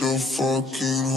So fucking